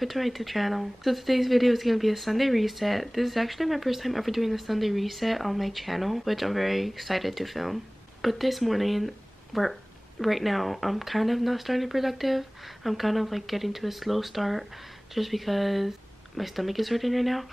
back to my YouTube channel. So today's video is going to be a Sunday reset. This is actually my first time ever doing a Sunday reset on my channel, which I'm very excited to film. But this morning, we're right now, I'm kind of not starting productive. I'm kind of like getting to a slow start just because my stomach is hurting right now.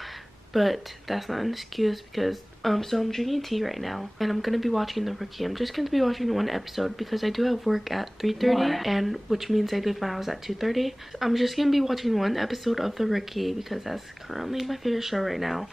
But that's not an excuse because um, so I'm drinking tea right now and I'm gonna be watching The Rookie. I'm just gonna be watching one episode because I do have work at 3.30 and which means I leave my house at 2.30. I'm just gonna be watching one episode of The Rookie because that's currently my favorite show right now.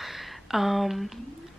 Um,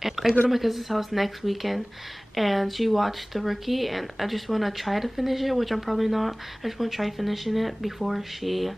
I go to my cousin's house next weekend and she watched The Rookie and I just want to try to finish it, which I'm probably not. I just want to try finishing it before she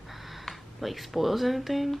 like spoils anything.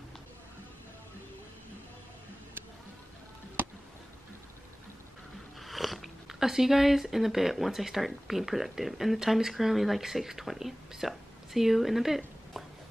I'll see you guys in a bit once I start being productive. And the time is currently like 6.20. So, see you in a bit.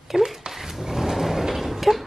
Come here. Come.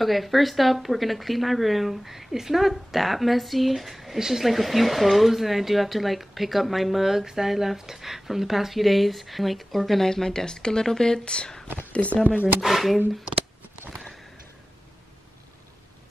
Okay, first up, we're gonna clean my room. It's not that messy. It's just like a few clothes and I do have to like pick up my mugs that I left from the past few days. And like organize my desk a little bit. This is how my room's looking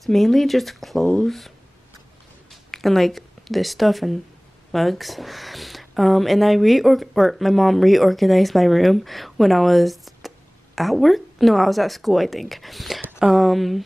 mainly just clothes and like this stuff and mugs. Um, and I reorg or my mom reorganized my room when I was at work. No, I was at school, I think. Um,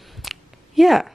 yeah,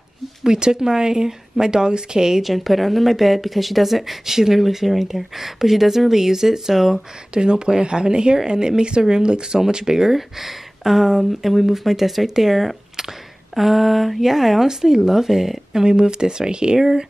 we took my my dog's cage and put it under my bed because she doesn't. She's literally sitting right there, but she doesn't really use it, so there's no point of having it here, and it makes the room look so much bigger. Um, and we moved my desk right there uh yeah i honestly love it. And we moved this right here.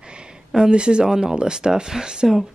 Um this is on all the stuff so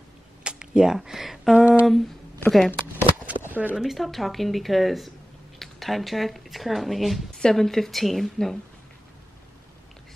yeah. Um okay. But let me stop talking because time check it's currently 7:15. no.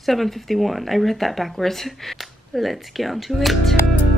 7:51. i read that backwards. Let's get on to it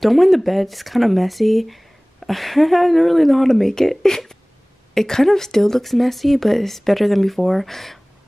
don't mind the bed it's kind of messy. I don't really know how to make it. It kind of still looks messy but it's better than before.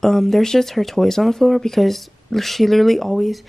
Um there's just her toys on the floor because she literally always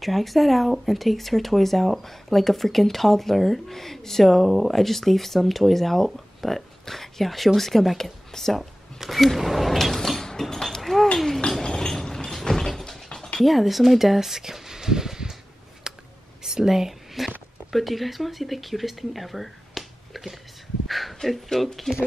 drags that out and takes her toys out like a freaking toddler. So i just leave some toys out but yeah she wants to come back in so. Yeah this is my desk. Slay but do you guys want to see the cutest thing ever? Look at this. It's so cute.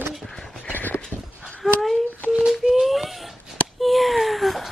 Hi, baby. Yeah.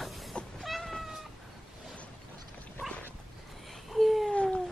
Yeah.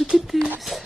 Look at this.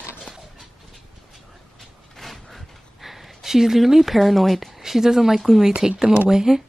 She's literally paranoid. She doesn't like when we take them away.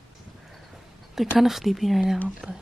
They're kind of sleeping right now, but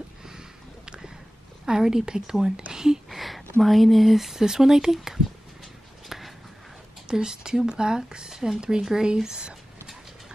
I already picked one. Mine is this one, I think. There's two blacks and three grays.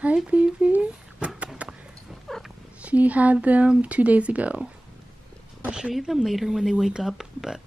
Hi, baby. She had them two days ago. I'll show you them later when they wake up, but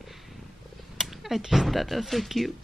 I just thought that was so cute.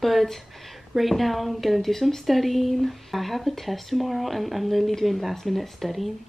But right now I'm gonna do some studying. I have a test tomorrow and I'm literally doing last minute studying.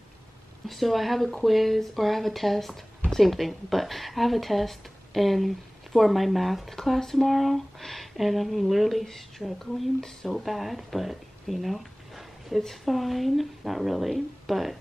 So I have a quiz or I have a test, same thing, but I have a test and for my math class tomorrow and I'm literally struggling so bad but you know it's fine. Not really but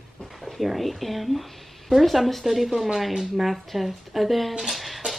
here I am. First I'm gonna study for my math test and then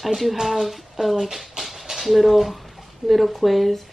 I do have a like little little quiz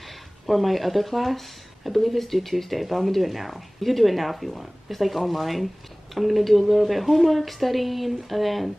for my other class. I believe it's due Tuesday but I'm gonna do it now. You can do it now if you want. It's like online. I'm gonna do a little bit of homework studying and then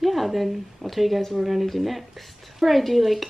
yeah, then I'll tell you guys what we're gonna do next. Before I do like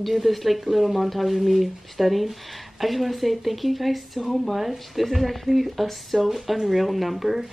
do this like little montage of me studying, I just want to say thank you guys so much. This is actually a so unreal number.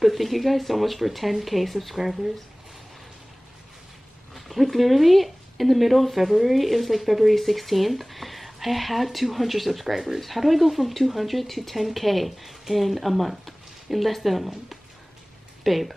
But thank you guys so much for 10k subscribers. Like literally in the middle of February, it was like February 16th, I had 200 subscribers. How do I go from 200 to 10k in a month? In less than a month? Babe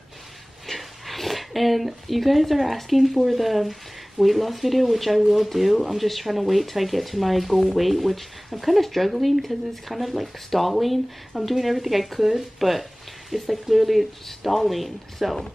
and you guys are asking for the weight loss video, which I will do. I'm just trying to wait till I get to my goal weight, which I'm kind of struggling because it's kind of like stalling. I'm doing everything I could, but it's like literally stalling. So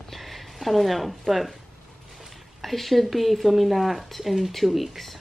I don't know, but I should be filming that in two weeks.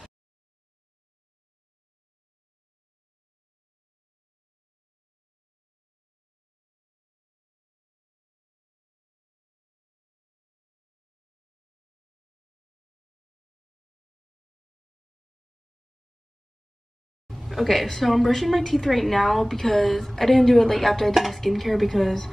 Okay, so I'm brushing my teeth right now because I didn't do it like after I did my skincare because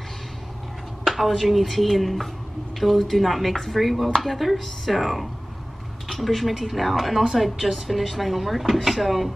I was drinking tea and those do not mix very well together. So I'm brushing my teeth now. And also I just finished my homework. So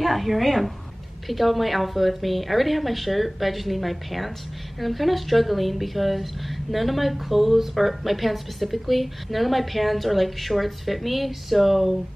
yeah, here I am. Pick out my outfit with me. I already have my shirt, but I just need my pants. And I'm kind of struggling because none of my clothes, or my pants specifically, none of my pants or like shorts fit me. So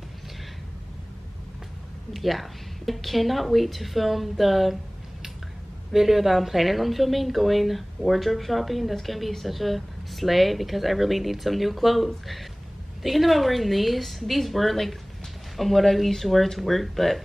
yeah. I cannot wait to film the video that I'm planning on filming, going wardrobe shopping. That's gonna be such a slay because I really need some new clothes. Thinking about wearing these. These were like on what I used to wear to work, but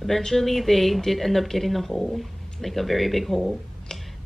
eventually they did end up getting a hole, like a very big hole.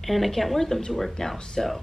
And I can't wear them to work now, so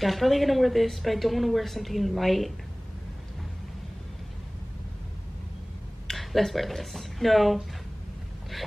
yeah, I'm probably gonna wear this, but I don't wanna wear something light. Let's wear this. No,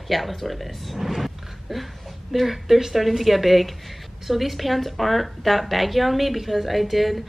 yeah let's wear this. They're they're starting to get big. So these pants aren't that baggy on me because i did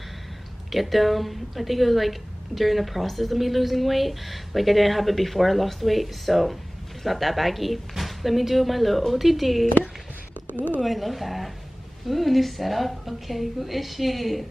get them i think it was like during the process of me losing weight. Like i didn't have it before i lost weight so it's not that baggy. Let me do my little otd Ooh, i love that. Ooh, new setup. Okay who is she?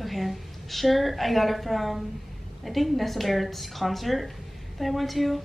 Okay. Shirt i got it from i think nessa barrett's concert that i went to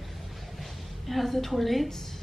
it has the tour dates.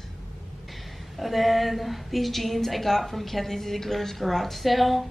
And then these jeans I got from Kenzie Ziegler's garage sale.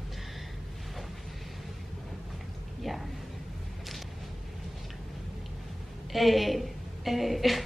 Yeah. A a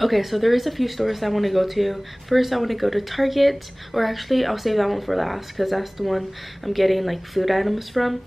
Okay, so there is a few stores I want to go to. First, I want to go to Target, or actually, I'll save that one for last because that's the one I'm getting like food items from.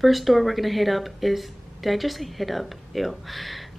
First store we're gonna hit up is, did I just say hit up? Ew.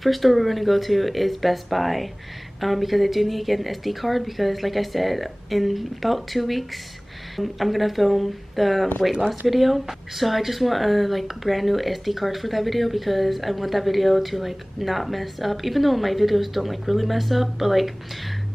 First store we're gonna go to is Best Buy um, because I do need to get an SD card because like I said in about two weeks um, I'm gonna film the weight loss video. So I just want a like brand new SD card for that video because I want that video to like not mess up. Even though my videos don't like really mess up but like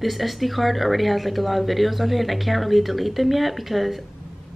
this SD card already has like a lot of videos on it and I can't really delete them yet because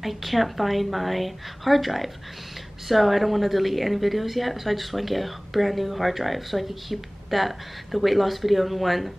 I can't find my hard drive so I don't want to delete any videos yet so I just want to get a brand new hard drive so I can keep that the weight loss video in one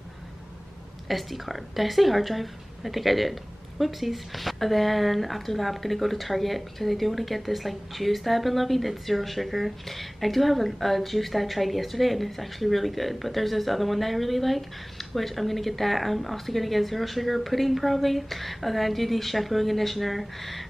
SD card. Did I say hard drive? I think I did. Whoopsies. And then after that, I'm gonna go to Target because I do want to get this like juice that I've been loving. That's zero sugar. I do have a, a juice that I tried yesterday and it's actually really good. But there's this other one that I really like, which I'm gonna get that. I'm also gonna get zero sugar pudding probably. And then I do the shampoo and conditioner.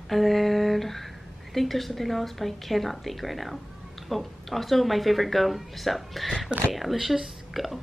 And then think there's something else, but I cannot think right now. Oh, also my favorite gum. So, okay, yeah, let's just go.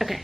Okay.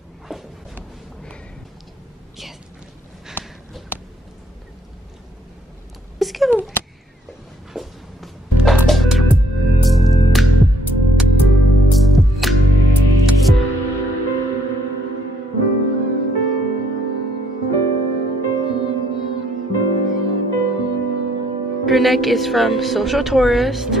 Neck is from Social Tourist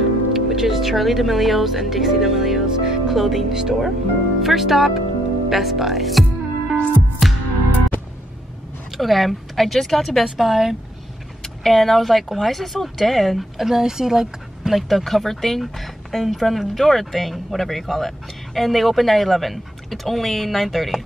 which is Charli D'Amelio's and Dixie D'Amelio's clothing store. First stop, Best Buy. Okay, I just got to Best Buy and I was like, why is it so dead? And then I see like like the cover thing in front of the door thing, whatever you call it. And they opened at 11. It's only 9.30.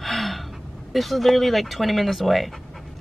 this was literally like 20 minutes away.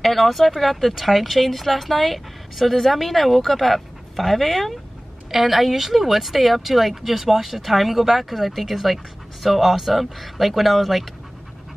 And also I forgot the time change last night. So does that mean I woke up at 5 a.m.? And I usually would stay up to like just watch the time go back because I think it's like so awesome. Like when I was like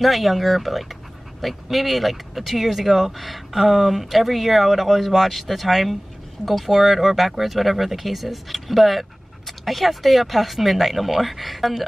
not younger but like like maybe like two years ago um, every year I would always watch the time go forward or backwards whatever the case is but I can't stay up past midnight no more and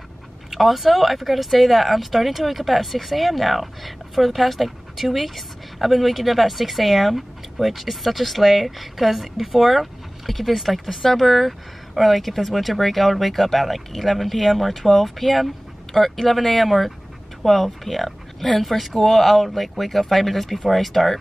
also I forgot to say that I'm starting to wake up at 6 a.m. now for the past like two weeks I've been waking up at 6 a.m., which is such a slay. Because before, like if it's like the summer or like if it's winter break, I would wake up at like 11 p.m. or 12 p.m. or 11 a.m. or 12 p.m. And for school, I would like wake up five minutes before I start.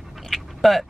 But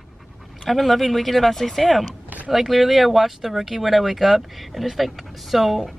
I've been loving waking up at 6 a.m. Like literally, I watch The Rookie when I wake up, and it's like so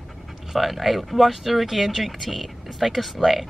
fun. I watch The Rookie and drink tea. It's like a slay.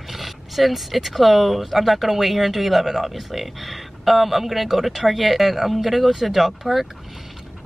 Since it's closed, I'm not gonna wait here until 11, obviously. Um, I'm gonna go to Target and I'm gonna go to the dog park.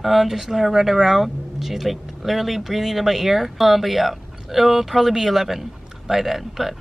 Um, just let her run around. She's like literally breathing in my ear. Um, but yeah, it'll probably be 11 by then. But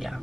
yeah.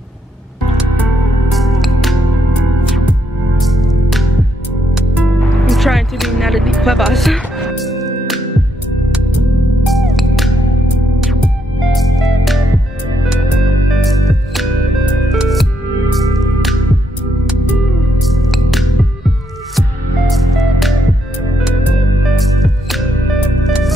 I'm trying to be Natalie Cuevas.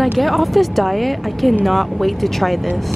When I get off this diet, I cannot wait to try this.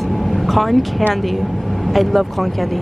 Cotton candy. I love cotton candy.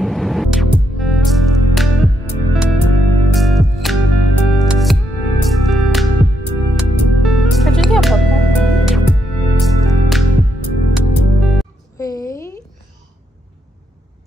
Wait.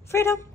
Freedom.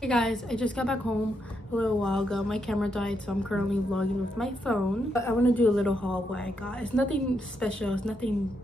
hey guys, I just got back home a little while ago my camera died so i'm currently vlogging with my phone. But i want to do a little haul what i got. It's nothing special it's nothing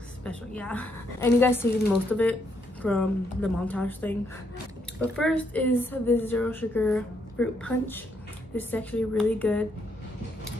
special yeah. And you guys seen most of it from the montage thing. But first is this zero sugar fruit punch. This is actually really good.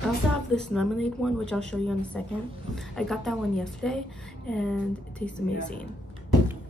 I also have this lemonade one, which I'll show you in a second. I got that one yesterday, and it tastes amazing.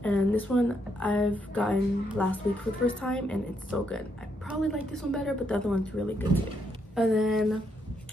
And this one I've gotten last week for the first time, and it's so good. I probably like this one better, but the other one's really good too. And then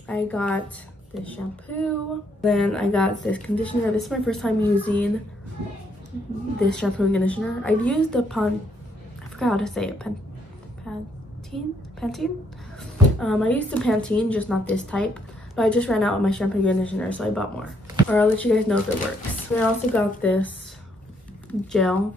I got this shampoo. Then I got this conditioner. This is my first time using this shampoo and conditioner. I've used the Pon, I forgot how to say it, Pan, Pantene? Pantene? Um, I used the Pantene, just not this type. But I just ran out of my shampoo and conditioner, so I bought more. Or I'll let you guys know if it works. I also got this gel.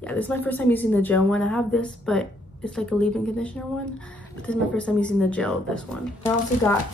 Yeah this is my first time using the gel one. I have this but it's like a leave-in conditioner one. But this is my first time using the gel this one. I also got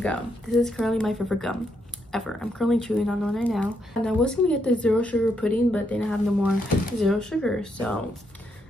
gum this is currently my favorite gum ever. I'm currently chewing on one right now. And i was gonna get the zero sugar pudding but they didn't have no more zero sugar. So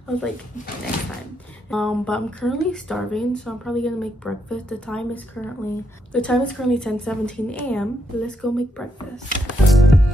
i was like next time. Um but i'm currently starving so i'm probably gonna make breakfast. The time is currently the time is currently 10 17 a.m let's go make breakfast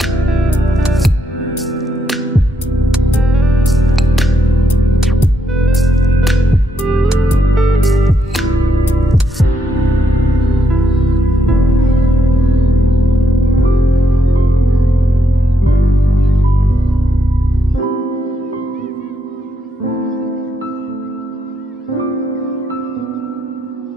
I don't know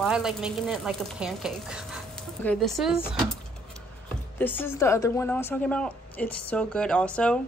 why I like making it like a pancake. okay, this is this is the other one I was talking about. It's so good also,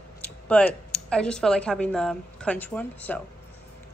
but I just felt like having the punch one, so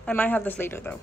I might have this later though.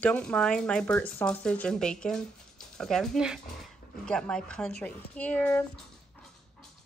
Don't mind my burnt sausage and bacon. Okay, got my punch right here.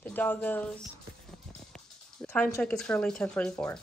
The doggos. The time check is currently 10:44.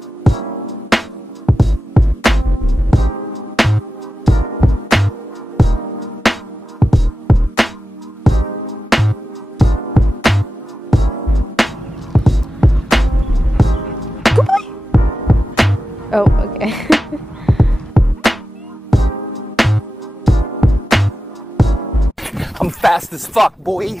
Fast as fuck, boy.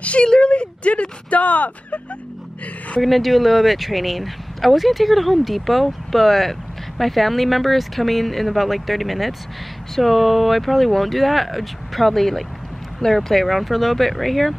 she literally didn't stop. We're gonna do a little bit training. I was gonna take her to Home Depot, but my family member is coming in about like 30 minutes. So I probably won't do that. I'll probably like let her play around for a little bit right here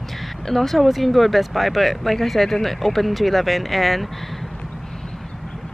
and also I was gonna go to Best Buy but like I said it doesn't open until 11 and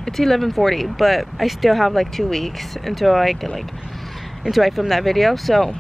it's 11:40, but I still have like two weeks until I get like until I film that video. So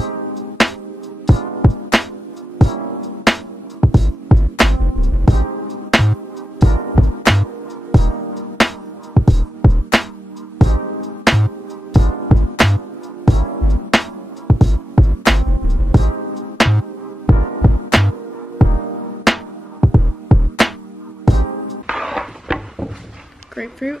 grapefruit.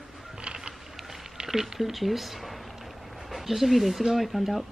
Grapefruit juice. Just a few days ago i found out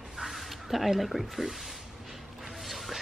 that i like grapefruit. So good.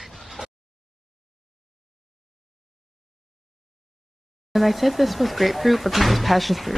And i said this was grapefruit but this is passion fruit.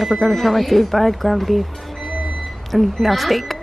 I forgot to fill my food but i had ground beef and now steak.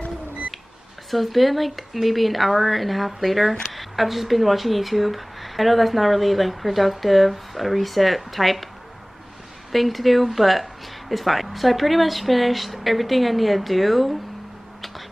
So it's been like maybe an hour and a half later. I've just been watching youtube. I know that's not really like productive a reset type thing to do but it's fine. So i pretty much finished everything i need to do.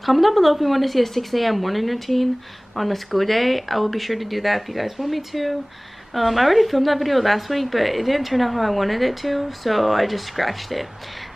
Comment down below if you want to see a 6 a.m morning routine on a school day. I will be sure to do that if you guys want me to. Um, i already filmed that video last week but it didn't turn out how i wanted it to so i just scratched it.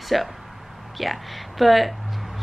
So yeah. But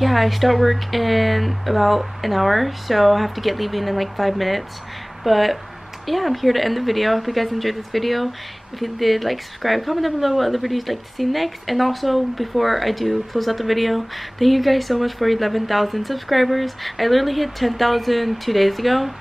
yeah i start work in about an hour so i have to get leaving in like five minutes. But yeah i'm here to end the video. I hope you guys enjoyed this video. If you did like subscribe comment down below what other videos you'd like to see next. And also before i do close out the video thank you guys so much for 11,000 subscribers. I literally hit 10,000 two days ago.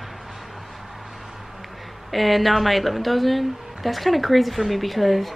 And now i'm at 11,000 that's kind of crazy for me because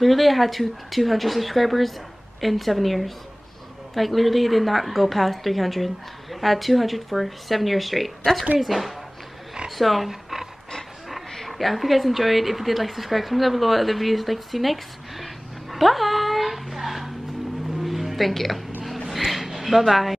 literally i had two 200 subscribers in seven years. Like literally did not go past 300 i had 200 for seven years straight. That's crazy. So yeah, I hope you guys enjoyed. If you did, like, subscribe, comment down below what other videos you'd like to see next. Bye! Thank you. Bye-bye.